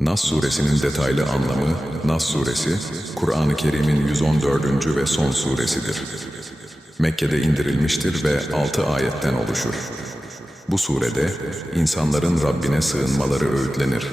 Nas suresinin detaylı anlamı, Nas suresi, Kur'an-ı Kerim'in 114. ve son suresidir. Mekke'de indirilmiştir ve 6 ayetten oluşur. Bu surede insanların Rabbine sığınmaları öğütlenir.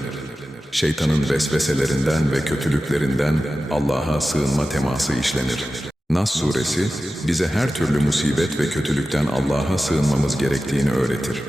Şeytanın vesveselerinden ve kötülüklerinden Allah'a sığınma teması işlenir. Nas suresi bize her türlü musibet ve kötülükten Allah'a sığınmamız gerektiğini öğretir.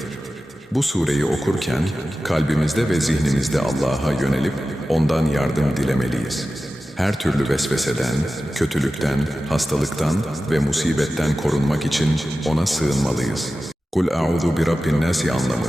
Bu sureyi okurken kalbimizde ve zihnimizde Allah'a yönelip ondan yardım dilemeliyiz. Her türlü vesveseden, kötülükten, hastalıktan ve musibetten korunmak için ona sığınmalıyız. Kul a'udhu bi rabbin nasi anlamı.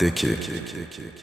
De ki,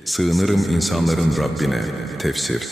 sığınırım insanların Rabbine. Tefsir.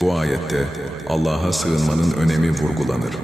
Bu ayette Allah'a sığınmanın önemi vurgulanır.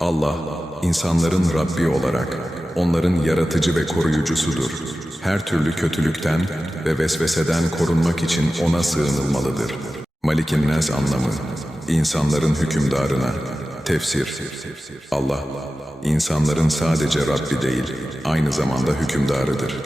Allah, insanların Rabbi olarak, onların yaratıcı ve koruyucusudur. Her türlü kötülükten ve vesveseden korunmak için ona sığınılmalıdır. Malikin Nas anlamı, insanların hükümdarına, tefsir. Allah, insanların sadece Rabbi değil, aynı zamanda hükümdarıdır.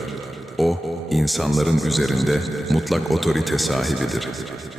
O, insanların üzerinde mutlak otorite sahibidir.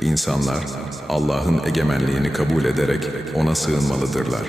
İnsanlar, Allah'ın egemenliğini kabul ederek ona sığınmalıdırlar.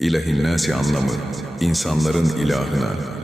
İlahin nasi anlamı, insanların ilahına,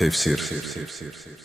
tefsir.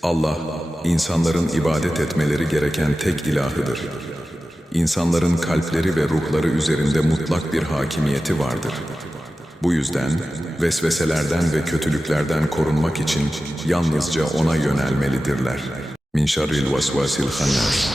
Allah, insanların ibadet etmeleri gereken tek ilahıdır. İnsanların kalpleri ve ruhları üzerinde mutlak bir hakimiyeti vardır. Bu yüzden vesveselerden ve kötülüklerden korunmak için yalnızca ona yönelmelidirler. Min şerril vesvesil hannas.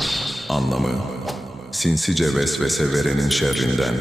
Anlamı, sinsice vesvese verenin şerrinden.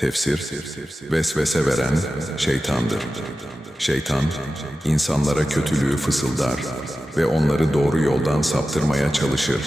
Tefsir, vesvese veren şeytandır. Şeytan, insanlara kötülüğü fısıldar ve onları doğru yoldan saptırmaya çalışır.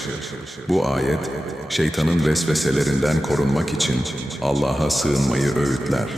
Bu ayet, şeytanın vesveselerinden korunmak için Allah'a sığınmayı öğütler.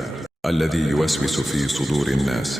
اَلَّذ۪ي يُوَسْوِسُ ف۪ي صُدُورِ النَّاسِ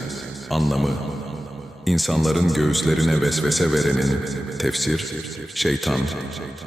Anlamı, İnsanların göğüslerine vesvese verenin, tefsir, şeytan,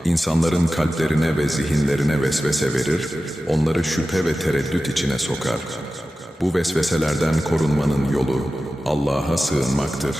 insanların kalplerine ve zihinlerine vesvese verir, onları şüphe ve tereddüt içine sokar. Bu vesveselerden korunmanın yolu Allah'a sığınmaktır.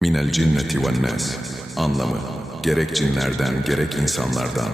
Minel cinneti ve nas. Anlamı, gerek cinlerden gerek insanlardan.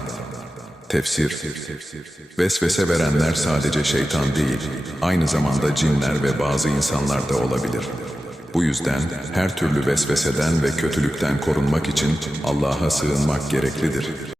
Tefsir Vesvese verenler sadece şeytan değil, aynı zamanda cinler ve bazı insanlar da olabilir. Bu yüzden her türlü vesveseden ve kötülükten korunmak için Allah'a sığınmak gereklidir.